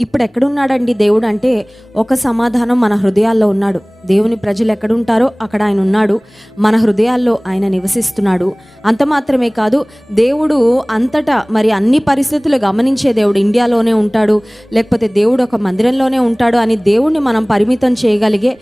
ఇప్పుడు ఎక్కడున్నాడండి దేవుడు అంటే ఒక సమాధానం మన హృదయాల్లో ఉన్నాడు. దేవుని ప్రజలు ఎక్కడుంటారో అక్కడ ఆయన ఉన్నాడు. మన హృదయాల్లో ఆయన నివసిస్తున్నాడు. అంత మాత్రమే కాదు దేవుడు అంతటా మరి అన్ని పరిస్థితులు గమనించే దేవుడు ఇండియాలోనే ఉంటాడు లేకపోతే దేవుడు ఒక మందిరంలోనే ఉంటాడు అని దేవుణ్ణి మనం పరిమితం చేయగలిగే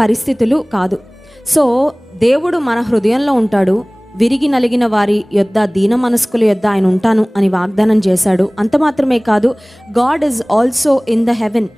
పరిస్థితులు కాదు. సో దేవుడు మన హృదయంలో ఉంటాడు విరిగి నలిగిన వారి యొద్ద దీన మనస్కుల యొద్ద ఆయన ఉంటాను అని వాగ్దానం చేశాడు. అంత మాత్రమే కాదు God is also in the heaven.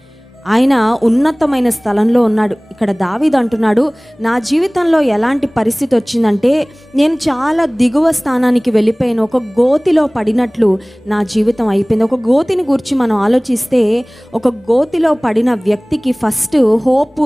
ఆయన ఉన్నతమైన స్థలంలో ఉన్నాడు. ఇక్కడ దావీద్ అంటున్నాడు నా జీవితంలో ఎలాంటి పరిస్థితి వచ్చిందంటే నేను చాలా దిగువ స్థానానికి వెళ్ళిపోయాను. ఒక గోతిలో పడినట్లు నా జీవితం అయిపోయింది. ఒక గోతిని గురించి మనం ఆలోచిస్తే ఒక గోతిలో పడిన వ్యక్తికి ఫస్ట్ హోప్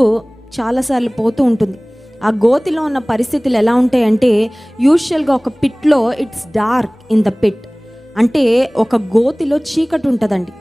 చాలాసార్లు పోతూ ఉంటుంది. ఆ గోతిలో ఉన్న పరిస్థితులు ఎలా ఉంటాయంటే యూజువల్గా ఒక పిట్లో it's dark in the pit అంటే ఒక గోతిలో చీకటి ఉంటుందండి.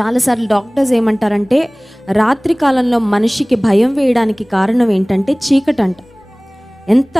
చాలాసార్లు డాక్టర్స్ ఏమంటారంటే రాత్రి కాలంలో మనిషికి భయం వేయడానికి కారణం ఏంటంటే చీకటి అంట ఎంత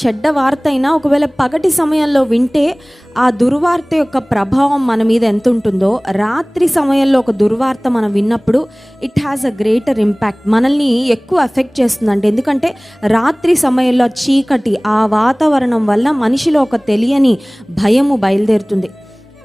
చెడ్డ వార్త అయినా ఒకవేళ పగటి సమయంలో వింటే ఆ దుర్వార్త యొక్క ప్రభావం మన మీద ఎంత ఉంటుందో రాత్రి సమయంలో ఒక దుర్వార్త మనం విన్నప్పుడు it has a greater impact మనల్ని ఎక్కువ ఎఫెక్ట్ చేస్తుందంటే ఎందుకంటే రాత్రి సమయంలో చీకటి ఆ వాతావరణం వల్ల మనిషిలో ఒక తెలియని భయము బయలుదేరుతుంది.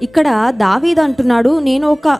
ఇక్కడ దావీద్ అంటున్నాడు నేను ఒక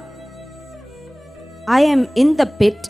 I'm in the pit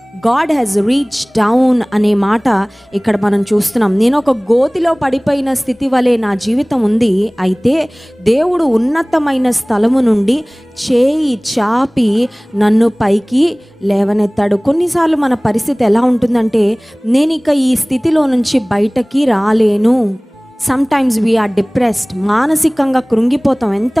God has reach down అనే మాట ఇక్కడ మనం చూస్తున్నాం. నేను ఒక గోతిలో పడిపోయిన స్థితి వలె నా జీవితం ఉంది. అయితే దేవుడు ఉన్నతమైన స్థలము నుండి చేయి చాపి నన్ను పైకి లేవనెత్తాడు. కొన్నిసార్లు మన పరిస్థితి ఎలా ఉంటుందంటే నేను ఇక ఈ స్థితిలో నుంచి బయటకి రాలేను. సమ్టైమ్స్ వీఆర్ డిప్రెస్డ్ మానసికంగా కృంగిపోతాం. ఎంత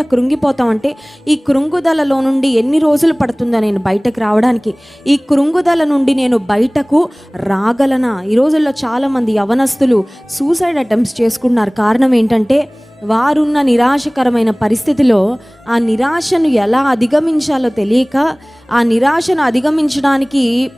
కృంగిపోతాం అంటే ఈ కృంగుదలలో నుండి ఎన్ని రోజులు పడుతుందో నేను బయటకు రావడానికి. ఈ కృంగుదల నుండి నేను బయటకు రాగలనా? ఈ రోజుల్లో చాలామంది యవనస్తులు సూసైడ్ అటెంప్ట్స్ చేసుకుంటున్నారు కారణం ఏంటంటే వారున్న నిరాశకరమైన పరిస్థితిలో ఆ నిరాశను ఎలా అధిగమించాలో తెలియక ఆ నిరాశను అధిగమించడానికి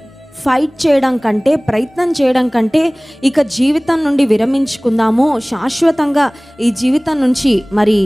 ఫైట్ చేయడం కంటే ప్రయత్నం చేయడం కంటే ఇక జీవితం నుండి విరమించుకుందాము. శాశ్వతంగా ఈ జీవితం నుంచి మరి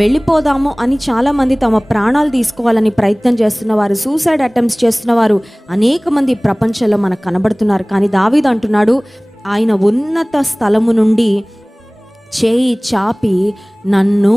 వెళ్ళిపోదాము అని చాలామంది తమ ప్రాణాలు తీసుకోవాలని ప్రయత్నం చేస్తున్నవారు సూసైడ్ అటెంప్ట్స్ చేస్తున్నవారు అనేక మంది ప్రపంచంలో మనకు కనబడుతున్నారు. కానీ దావీద్ అంటున్నాడు ఆయన ఉన్నత స్థలము నుండి చేయి చాపి నన్ను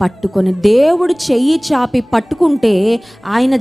పట్టుకొని దేవుడు చెయ్యి చాపి పట్టుకుంటే ఆయన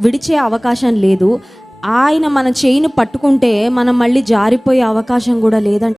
విడిచే అవకాశం లేదు. ఆయన మన చేయిని పట్టుకుంటే మనం మళ్ళీ జారిపోయే అవకాశం కూడా లేదంట.